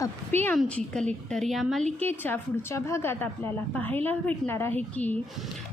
अप्पी आमची कलेक्टर या मालिकेच्या पुढच्या भागात आपल्याला पाहायला भेटणार आहे की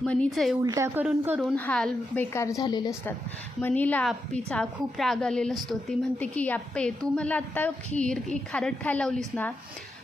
मनीचे उलट्या करून करून हाल बेकार झालेले असतात. मनीला आप्पीचा खूप राग आलेला असतो. ती म्हणते की आप्पे तू मला आत्ता खीर ही खारट खायला लावलीस ना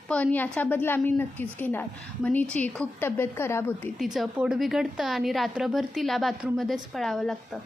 पण याचा बदला मी नक्कीच घेणार. मनीची खूप तब्येत खराब होती. तिचं पोट बिघडतं आणि रात्रभर तिला बाथरूममध्येच पळावं लागतं.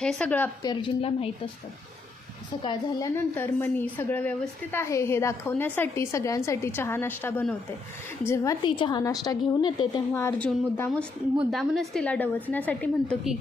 हे सगळं अप्पे अर्जुनला माहीत असतं. सकाळ झाल्यानंतर मनी सगळं व्यवस्थित आहे. हे दाखवण्यासाठी सगळ्यांसाठी चहा नाश्ता बनवते. जेव्हा ती चहा नाश्ता घेऊन येते तेव्हा अर्जुन मुद्दामच मुद्दामूनच तिला डवचण्यासाठी म्हणतो की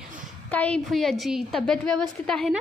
काय भुयाजी तब्येत व्यवस्थित आहे ना?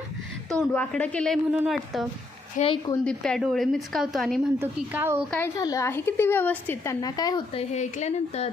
तोंड वाकडं केलं आहे म्हणून वाटतं. हे ऐकून दिप्या डोळे मिचकावतो आणि म्हणतो की का ओ काय झालं? आहे की ते व्यवस्थित? त्यांना काय होतं? हे ऐकल्यानंतर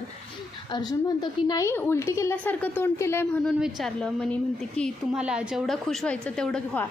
अर्जुन म्हणतो की नाही उलटी केल्यासारखं तोंड केलं आहे म्हणून विचारलं. मनी म्हणते की तुम्हाला जेवढं खुश व्हायचं तेवढं व्हा.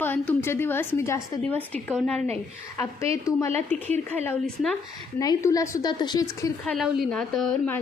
पण तुमचे दिवस मी जास्त दिवस टिकवणार नाही. आप्पे तू मला ती खीर खायला लावलीस ना? नाही तुलासुद्धा तशीच खीर खायला लावली ना तर मा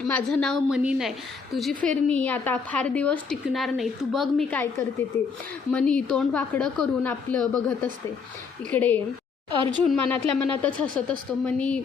माझं नाव मनी नाही. तुझी फेरणी आता फार दिवस टिकणार नाही. तू बघ मी काय करते ते. मनी तोंड वाकडं करून आपलं बघत असते. इकडे अर्जुन मनातल्या मनातच हसत असतो. मनी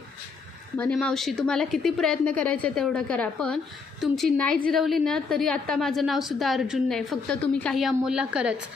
म्हणे मावशी तुम्हाला किती प्रयत्न करायचे तेवढं करा पण तुमची नाही जिरवली ना तरी आत्ता माझं नावसुद्धा अर्जुन नाही. फक्त तुम्ही काही अमोलला करच.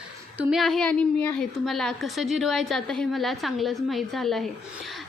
तुम्ही आहे आणि मी आहे तुम्हाला कसं जिरवायचं आता हे मला चांगलंच माहीत झालं आहे.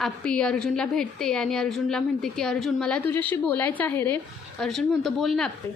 आप्पी अर्जुनला भेटते आणि अर्जुनला म्हणते की अर्जुन मला तुझ्याशी बोलायचं आहे रे. अर्जुन म्हणतो बोल ना आप्पे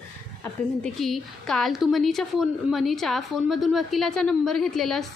आप्पे म्हणते की काल तू मनीच्या फोन मनीच्या फोनमधून वकिलाचा नंबर घेतलेलास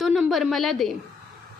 तो नंबर मला दे.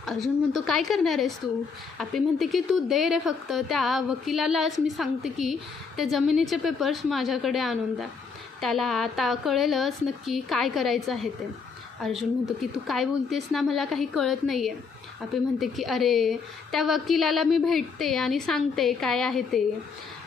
अर्जुन म्हणतो काय करणार आहेस तू? आपी म्हणते की तू दे रे फक्त त्या वकिलालाच मी सांगते की त्या जमिनीचे पेपर्स माझ्याकडे आणून द्या. त्याला आता कळेलच नक्की काय करायचं आहे ते. अर्जुन म्हणतो की तू काय बोलतेस ना मला काही कळत नाही आहे आपे म्हणते की अरे त्या वकिलाला मी भेटते आणि सांगते काय आहे ते.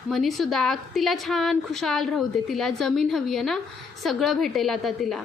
मनीसुद्धा तिला छान खुशाल राहू दे. तिला जमीन हवी आहे ना सगळं भेटेल आता तिला.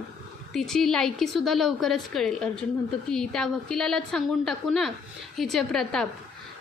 तिची लायकीसुद्धा लवकरच कळेल. अर्जुन म्हणतो की त्या वकिलालाच सांगून टाकू ना हिचे प्रताप.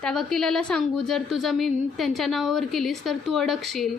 त्या वकिलाला सांगू जर तू जमीन त्यांच्या नावावर केलीस तर तू अडकशील.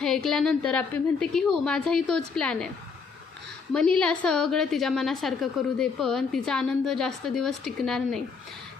हे ऐकल्यानंतर आपी म्हणते की हो माझाही तोच प्लॅन आहे. मनीला सगळं तिच्या मनासारखं करू दे पण तिचा आनंद जास्त दिवस टिकणार नाही.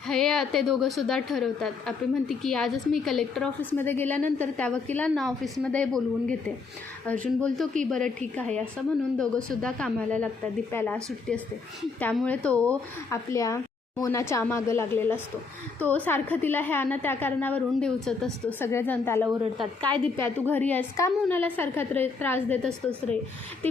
हे ते दोघंसुद्धा ठरवतात. आपली म्हणते की आजच मी कलेक्टर ऑफिसमध्ये गेल्यानंतर त्या वकिलांना ऑफिसमध्ये बोलवून घेते. अर्जुन बोलतो की बरं ठीक आहे असं म्हणून दोघंसुद्धा कामाला लागतात. दिप्याला सुट्टी असते. त्यामुळे तो आपल्या मोनाच्या मागं लागलेला असतो. तो सारखं तिला ह्या ना त्या कारणावरून देऊचत असतो. सगळेजण त्याला ओरडतात. काय दिप्या तू घरी आहेस? का मोनाला सारखा त्रे त्रास देत असतोस रे? ती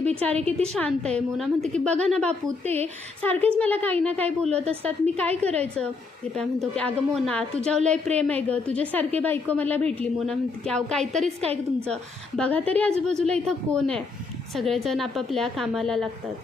बिचारी किती शांत आहे. मोना म्हणते की बघा ना बापू ते सारखेच मला काही ना काही बोलत असतात. मी काय करायचं? दिप्या म्हणतो की अगं मोना तुझ्यावर लय प्रेम आहे गं. तुझ्यासारखी बायको मला भेटली. मोना म्हणते की अहो काहीतरीच काय तुमचं? बघा तरी आजूबाजूला इथं कोण आहे? सगळेजण आपापल्या कामाला लागतात.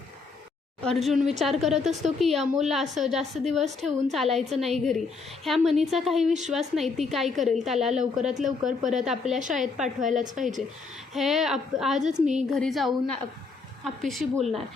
अर्जुन विचार करत असतो की अमोलला असं जास्त दिवस ठेवून चालायचं नाही घरी. ह्या मनीचा काही विश्वास नाही ती काय करेल? त्याला लवकरात लवकर परत आपल्या शाळेत पाठवायलाच पाहिजे. हे आप आजच मी घरी जाऊन आप्पीशी बोलणार.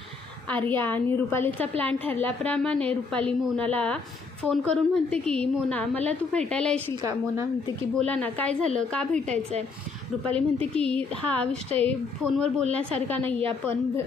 आर्या आणि रुपालीचा प्लॅन ठरल्याप्रमाणे रुपाली मोनाला फोन करून म्हणते की मोना मला तू भेटायला येशील का? मोना म्हणते की बोला ना काय झालं? का भेटायचं आहे रुपाली म्हणते की हा विषय फोनवर बोलण्यासारखा नाही आहे आपण. भे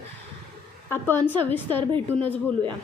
आपण सविस्तर भेटूनच बोलूया.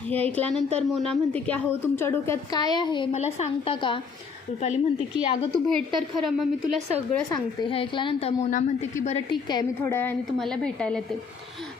हे ऐकल्यानंतर मोना म्हणते की अहो तुमच्या डोक्यात काय आहे? मला सांगता का? रुपाली म्हणते की अगं तू भेट तर खरं मग मी तुला सगळं सांगते. हे ऐकल्यानंतर मोना म्हणते की बरं ठीक आहे मी थोड्या वेळाने तुम्हाला भेटायला येते.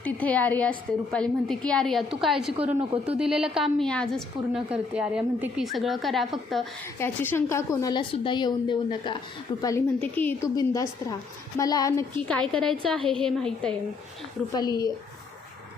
तिथे आर्या असते. रुपाली म्हणते की आर्या तू काळजी करू नको. तू दिलेलं काम मी आजच पूर्ण करते. आर्या म्हणते की सगळं करा फक्त. याची शंका कोणालासुद्धा येऊन देऊ नका. रुपाली म्हणते की तू बिंदास्त राहा. मला नक्की काय करायचं आहे हे माहीत आहे. रुपाली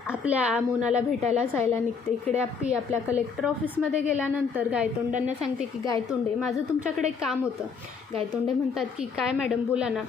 आपल्या मोनाला भेटायला जायला निघते. इकडे आपी आपल्या कलेक्टर ऑफिसमध्ये गेल्यानंतर गायतोंडांना सांगते की गायतोंडे माझं तुमच्याकडे काम होतं. गायतोंडे म्हणतात की काय मॅडम बोला ना.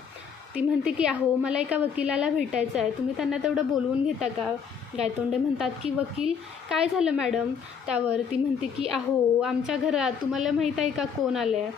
ती म्हणते की अहो मला एका वकिलाला भेटायचं आहे. तुम्ही त्यांना तेवढं बोलवून घेता का? गायतोंडे म्हणतात की वकील काय झालं मॅडम? त्यावर ती म्हणते की अहो आमच्या घरात तुम्हाला माहीत आहे का कोण आलं आहे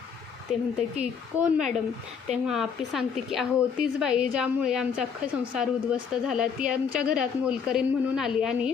ते म्हणते की कोण मॅडम? तेव्हा आपी सांगते की अहो तीच बाई ज्यामुळे आमचा अख्खा संसार उद्ध्वस्त झाला ती आमच्या घरात मोलकरीण म्हणून आली आणि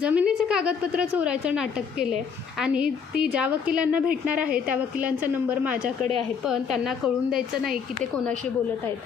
जमिनीचे कागदपत्र चोरायचं नाटक केले आणि ती ज्या वकिलांना भेटणार आहे त्या वकिलांचा नंबर माझ्याकडे आहे पण त्यांना कळून द्यायचं नाही की ते कोणाशी बोलत आहेत.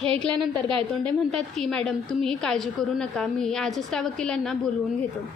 हे ऐकल्यानंतर गायतोंडे म्हणतात की मॅडम तुम्ही काळजी करू नका मी आजच त्या वकिलांना बोलवून घेतो.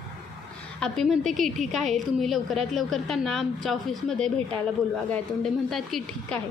आपी म्हणते की ठीक आहे तुम्ही लवकरात लवकर त्यांना आमच्या ऑफिसमध्ये भेटायला बोलवा. गायतोंडे म्हणतात की ठीक आहे.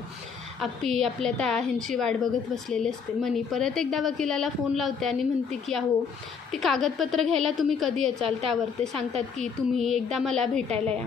आपी आपल्या त्या ह्यांची वाट बघत बसलेली असते. मनी परत एकदा वकिलाला फोन लावते आणि म्हणते की अहो ती कागदपत्र घ्यायला तुम्ही कधी येचाल? त्यावर ते सांगतात की तुम्ही एकदा मला भेटायला या.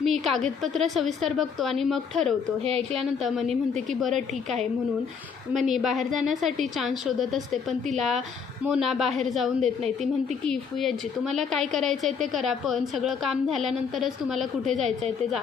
मी कागदपत्र सविस्तर बघतो आणि मग ठरवतो. हे ऐकल्यानंतर मनी म्हणते की बरं ठीक आहे. म्हणून मनी बाहेर जाण्यासाठी चान्स शोधत असते पण तिला मोना बाहेर जाऊन देत नाही. ती म्हणते की फुयाजी तुम्हाला काय करायचं आहे ते करा पण सगळं काम झाल्यानंतरच तुम्हाला कुठे जायचं आहे ते जा.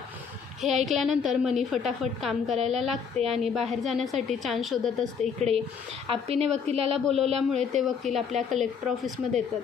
हे ऐकल्यानंतर मनी फटाफट काम करायला लागते आणि बाहेर जाण्यासाठी चान्स शोधत असते इकडे. आप्पीने वकिलाला बोलवल्यामुळे ते वकील आपल्या कलेक्टर ऑफिसमध्ये येतात.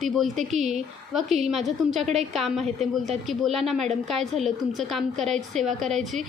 ती बोलते की वकील माझं तुमच्याकडे एक काम आहे. ते बोलतात की बोला ना मॅडम काय झालं? तुमचं काम करायची सेवा करायची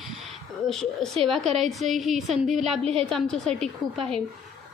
श- सेवा करायची ही संधी लाभली हेच आमच्यासाठी खूप आहे.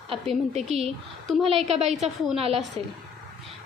आप्पी म्हणते की तुम्हाला एका बाईचा फोन आला असेल.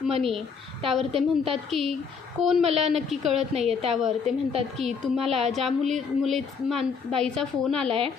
मनी. त्यावर ते म्हणतात की कोण मला नक्की कळत नाही आहे त्यावर? ते म्हणतात की तुम्हाला ज्या मुली मुली मान बाईचा फोन आला आहे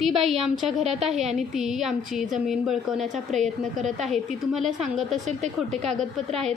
ती बाई आमच्या घरात आहे आणि ती आमची जमीन बळकवण्याचा प्रयत्न करत आहे. ती तुम्हाला सांगत असेल ते खोटे कागदपत्र आहेत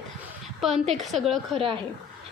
पण ते सगळं खरं आहे.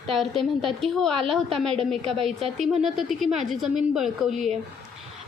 त्यावर ते म्हणतात की हो आला होता मॅडम एका बाईचा. ती म्हणत होती की माझी जमीन बळकवली आहे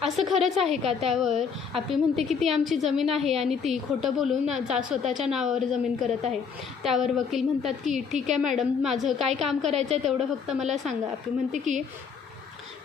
असं खरंच आहे का त्यावर? आपली म्हणते की ती आमची जमीन आहे आणि ती खोटं बोलून जा स्वतःच्या नावावर जमीन करत आहे. त्यावर वकील म्हणतात की ठीक आहे मॅडम माझं काय काम करायचं आहे तेवढं फक्त मला सांगा. आपली म्हणते की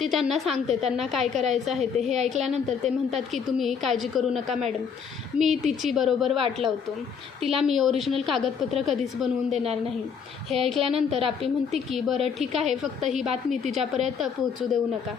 ती त्यांना सांगते त्यांना काय करायचं आहे ते. हे ऐकल्यानंतर ते म्हणतात की तुम्ही काळजी करू नका मॅडम. मी तिची बरोबर वाट लावतो. तिला मी ओरिजिनल कागदपत्र कधीच बनवून देणार नाही. हे ऐकल्यानंतर आपली म्हणते की बरं ठीक आहे फक्त ही बातमी तिच्यापर्यंत पोहोचू देऊ नका.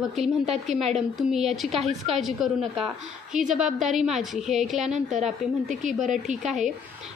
वकील म्हणतात की मॅडम तुम्ही याची काहीच काळजी करू नका. ही जबाबदारी माझी. हे ऐकल्यानंतर आपी म्हणते की बरं ठीक आहे.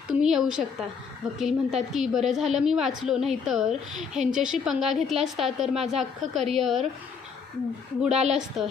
तुम्ही येऊ शकता. वकील म्हणतात की बरं झालं मी वाचलो. नाही तर ह्यांच्याशी पंगा घेतला असता तर माझं अख्खं करिअर बुडालं असतं.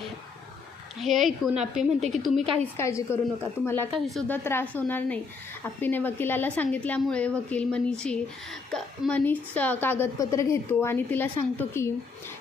हे ऐकून आप्पी म्हणते की तुम्ही काहीच काळजी करू नका. तुम्हाला काहीसुद्धा त्रास होणार नाही. आप्पीने वकिलाला सांगितल्यामुळे वकील मनीची का मनीच कागदपत्र घेतो आणि तिला सांगतो की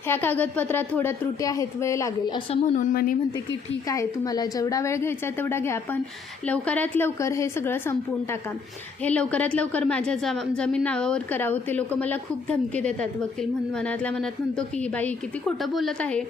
ह्या कागदपत्रात थोड्या त्रुटी आहेत वेळ लागेल. असं म्हणून मनी म्हणते की ठीक आहे तुम्हाला जेवढा वेळ घ्यायचा आहे तेवढा घ्या पण लवकरात लवकर हे सगळं संपवून टाका. हे लवकरात लवकर माझ्या जम जमीन नावावर करावं ते लोक मला खूप धमकी देतात. वकील म्हण मनातल्या मनात म्हणतो की ही बाई किती खोटं बोलत आहे.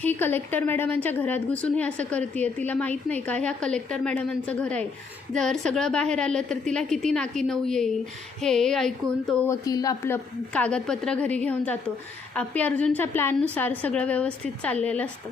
ही कलेक्टर मॅडमांच्या घरात घुसून हे असं करते तिला माहीत नाही का ह्या कलेक्टर मॅडमांचं घर आहे. जर सगळं बाहेर आलं तर तिला किती नाकी नऊ येईल? हे ऐकून तो वकील आपलं कागदपत्र घरी घेऊन जातो. आपी अर्जुनच्या प्लॅननुसार सगळं व्यवस्थित चाललेलं असतं.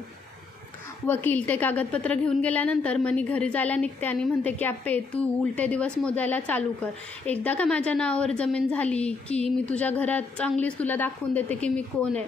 वकील ते कागदपत्र घेऊन गेल्यानंतर मनी घरी जायला निघते आणि म्हणते की आप्पे तू उलटे दिवस मोजायला चालू कर. एकदा का माझ्या नावावर जमीन झाली की मी तुझ्या घरात चांगलीच तुला दाखवून देते की मी कोण आहे?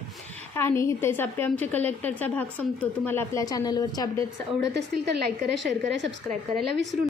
आणि हितेच आपले आमचे कलेक्टरचा भाग संपतो. तुम्हाला आपल्या चॅनलवरचे अपडेट्स आवडत असतील तर लाईक करा शेअर करा सबस्क्राईब करायला विसरू